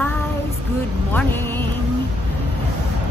guys, good morning.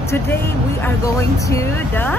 Today we are going to the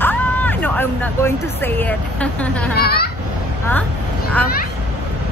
Ah, no, I'm not going to say it. huh? Um,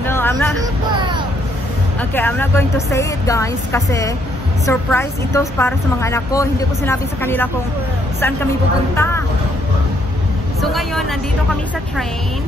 no, I'm not. Okay, I'm not going to say it guys kasi surprise ito para sa mga anak ko. Hindi ko sinabi sa kanila kung saan kami pupunta. So ngayon, nandito kami sa train.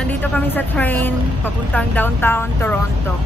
Nandito kami sa train papuntang downtown Toronto.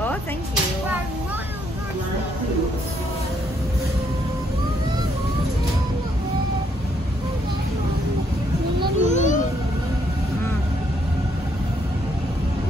Oh, thank you. Mm.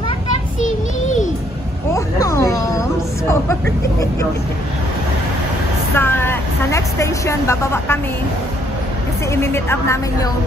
Let them see me. Oh, sorry. sa, sa next station, bababa kami. Kasi imi-meet up namin yung...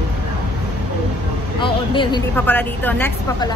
Oo, oh, hindi pa pala dito. Next pa pala.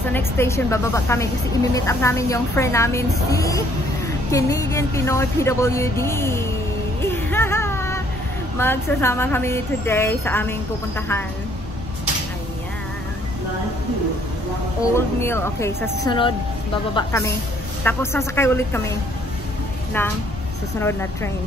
Sa next station, bababa kami kasi imi-meet up namin yung friend namin si Canadian Pinoy PWD. Magsasama kami today sa aming pupuntahan. Ayan. Old Mill. Okay, sa susunod, bababa kami. Tapos sasakay ulit kami ng susunod na train.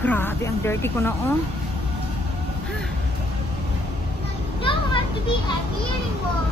Grabe, ang dirty ko na, oh. Don't have to be happy anymore.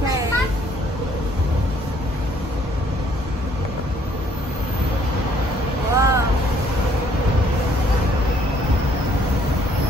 Okay. Wow.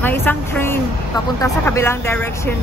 May isang train papunta sa kabilang direction.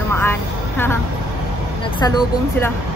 Dumaan. Nagsalubong sila.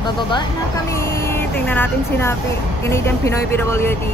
Bababa na kami. Tingnan natin si Napi. Canadian Pinoy PWD.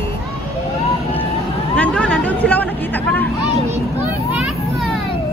Nandun, nandun sila. Nakita ko na. Hey, he's going backwards.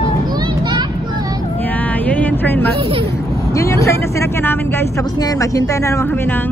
He's going backwards. Yeah, yun yung train. Mag yun yung train na sinakyan namin guys. Tapos ngayon, maghintay na naman kami ng,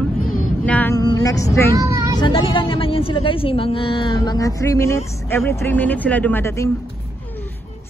ng next train. Sandali lang naman yun sila guys. Eh. Mga, mga 3 minutes. Every 3 minutes sila dumadating.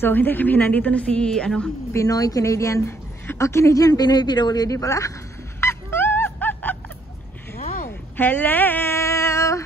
So, hindi kami. Nandito na si ano, Pinoy Canadian. Oh, Canadian Pinoy PWD pala. Wow. Hello!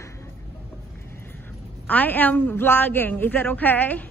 I am vlogging. Is that okay?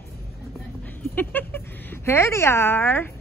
Here they are.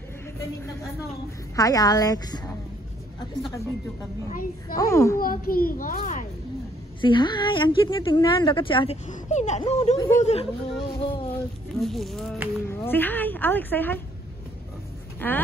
Hi, Alex. I saw Oh. you walking by. Say hi. Ang cute niya tingnan. Dapat si ate. Hey, na, no, don't go there. Say hi. Alex, say hi. Ha?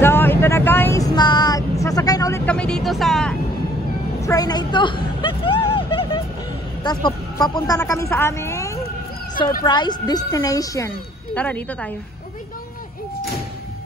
So, ito na guys. Mag sasakay na ulit kami dito sa train na ito. Tapos pap- papunta na kami sa aming surprise destination. Tara, dito tayo.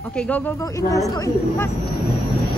Okay, go, go, go. In, let's go in. Fast.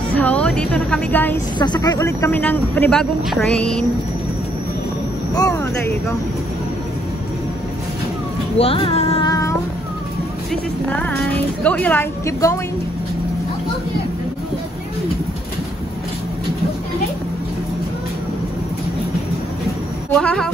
So, dito na kami guys. Sasakay ulit kami ng panibagong train. Oh, there you go. Wow. This is nice. Go, Eli. Keep going. I'll go here. Okay. Wow.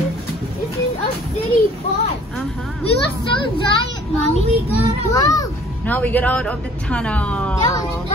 This is a city park. Uh-huh. We were so giant, mommy. we got out. Now we get out of the tunnel.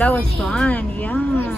That was fun. Yeah. One,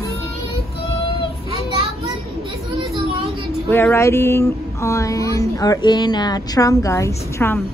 one. We are riding on or in a tram, guys. Tram.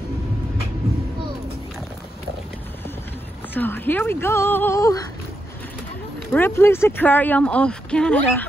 So here we go. Ripley's Aquarium of Canada.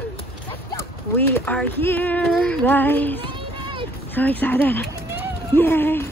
We are here, guys. So excited. Yay.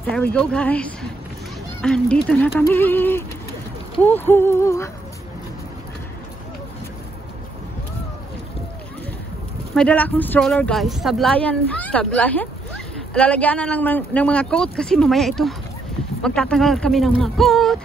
There we go, guys. Andito na kami. Woohoo! May dala akong stroller, guys. Sablayan. Sablayan? Lalagyanan lang ng, mga coat kasi mamaya ito. Magtatanggal kami ng mga coat.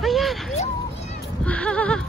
Ayan.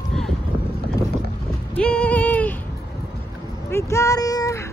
Yay! We got here!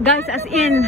Guys, as in,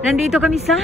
nandito kami sa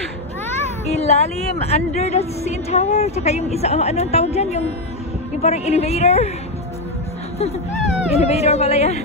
ilalim under the CN Tower. Tsaka yung isa, oh, ano tawag dyan? Yung, yung parang elevator. elevator pala yan.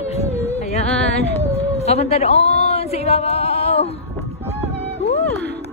Ayan. Papunta doon sa ibabaw. Woo!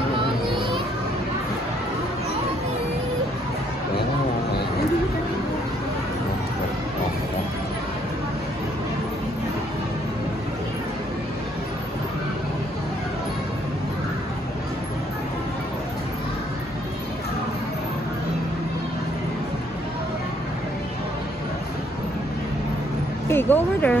Okay, go over there.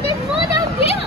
There's more down here.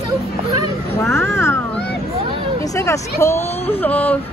So fun. Wow. It's like a schools of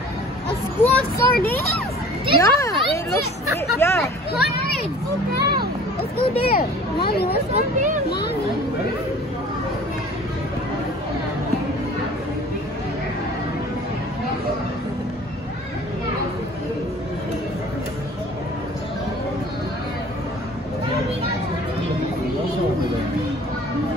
A school of sardines? There's Yeah, it looks it, yeah. Hundreds. Go down. Let's go there. Mommy, let's go there. Mommy.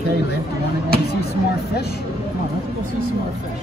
Okay, Liv, you want to go and see some more fish? Come on, let's go see some more fish.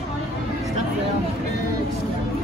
Step down. Big step.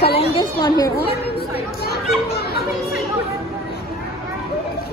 There's a longest one here. Oh,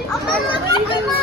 Amma, look at Amma.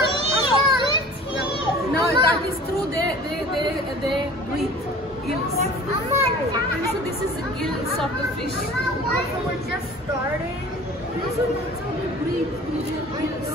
No, that is true. They they they they breed gills. So this is the gills of the fish. we're just starting. Are that's how they breed. They gills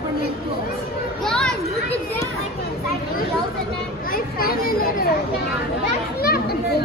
when they close. Guys, look at this. I found another. That's not the thing.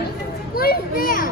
What is that?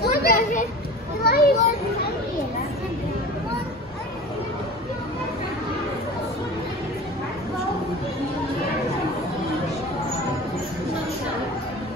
What the heck?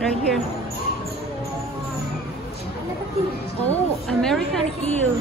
Right here. Oh, American eel.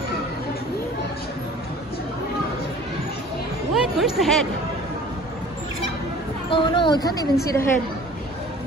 What? Where's the head? Oh no, I can't even see the head.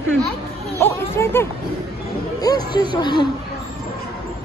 Hmm. Oh, it's right there. Yes, just one.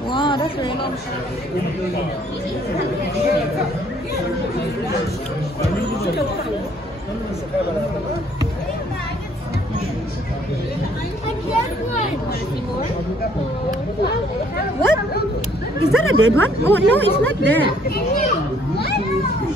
Wow, that's very long. What? Is that a dead one? Oh no, it's not dead.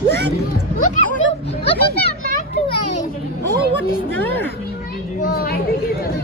What? Look at look, look at that microwave. Oh, what is that?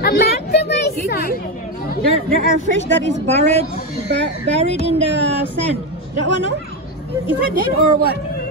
A microwave son. There, there are fish that is buried, bur buried in the sand. That one, no? Is that dead or what? wow.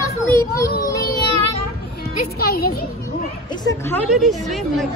I'm sleeping man. This guy is. It's like, how do they swim? Like,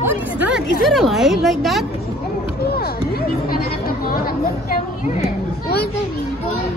what is that? Is it alive like that? Yeah. He's kind of at the bottom. Look down here. What is he doing?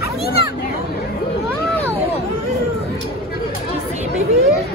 I see You see it, baby?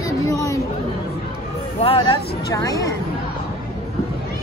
Wow, that's giant.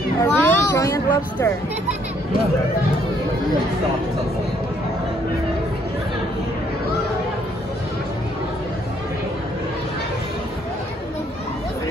A Wow. real giant lobster.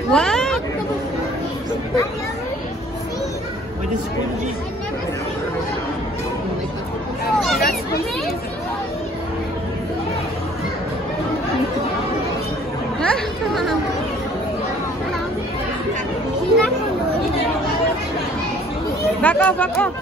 What? Wait, this is squidgy. Back off, back off.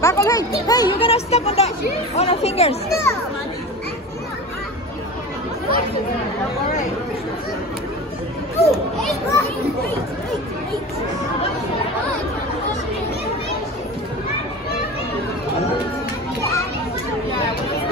Back off. Hey, hey, you're gonna step on that, on the fingers.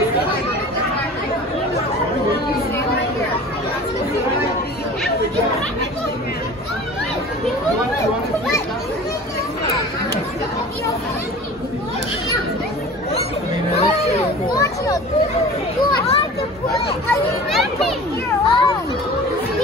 Snacking?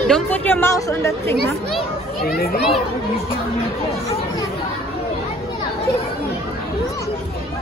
Don't put your mouse on that thing, huh? Hey, Livy, look, he's giving you a kiss.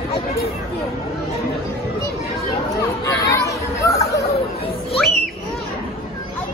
I kissed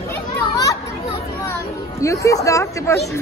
kissed the octopus, Mom. You kiss the octopus. Kiss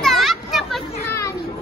the octopus, Mommy.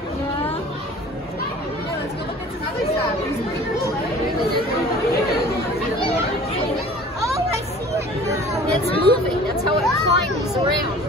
let's go look at some other stuff. It's pretty cool. Oh, I see it now. Moving. That's how it climbs around.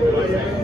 Thank you.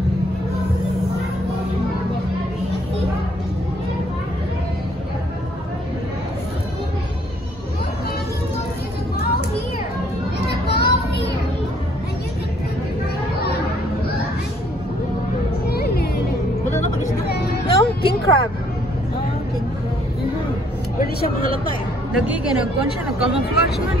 Kaya nagkuhan siya, nag-camouflage man.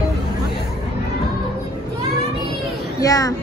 Yeah.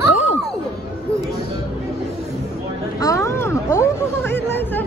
Oh! Oh, oh.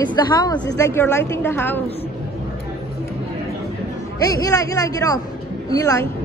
It's the house. It's like you're lighting the house. Hey, Eli, Eli, get off. Eli.